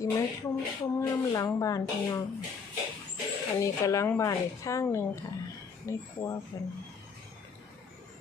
สิมาชมชมงามหลังบานพี่น้อง อันนี้ก็หลังบานอีกข้างหนึ่งค่ะ ในครัวเพิ่น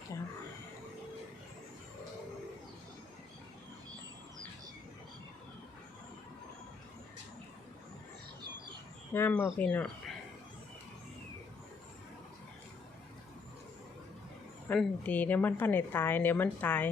จ้ะงามบ่พี่น้องมันดีเดี๋ยวมันพันในตายเดี๋ยวมันตาย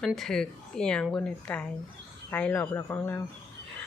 มันถึกอหย่างบนในตายหลายรอบแล้วของเรา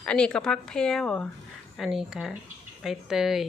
อันนี้ก็พักแพ้วอันนี้ก็ใบเตย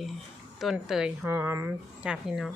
ต้นเตยหอมจ้าพี่น้อง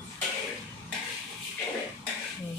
นี่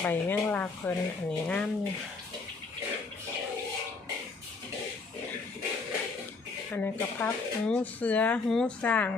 ใบแมงลาเพิ่นอันนี้งามนี่อันนี้ก็พักหูเสือหูสั่ง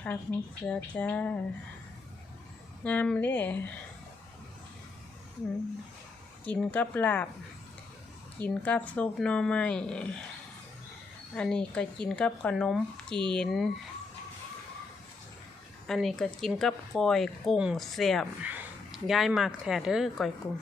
ผักมะเขือจ้างามเลย กินกับลาบ กินกับซุปหน่อไม้ อันนี้ก็กินกับขนมจีน อันนี้ก็กินกับก้อยกุ้งเสียบยายมากแท้เด้อก้อยกุ้ง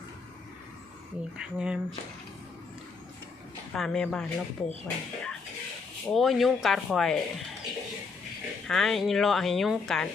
นี่ค่ะงามป่าแม่บ้านเราปลูกไว้ โอ้ยยุงกัดข่อย หาเลาะให้ยุ่งกัด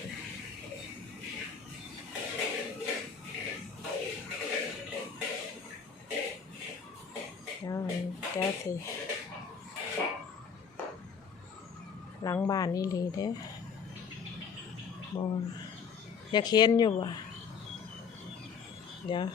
แก้สิหลังบ้านนี่ลีเด้บ่อยากเห็นอยู่บ่เดี๋ยว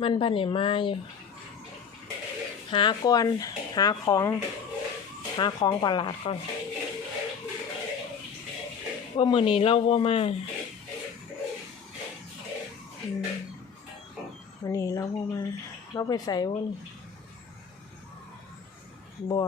มันพันนี่มาอยู่ หาก่อน หาของ หาของประหลาดก่อน ว่ามือนี้เราว่ามาอืมมือนี้เราว่ามา เราไปใส่วุ้น บัว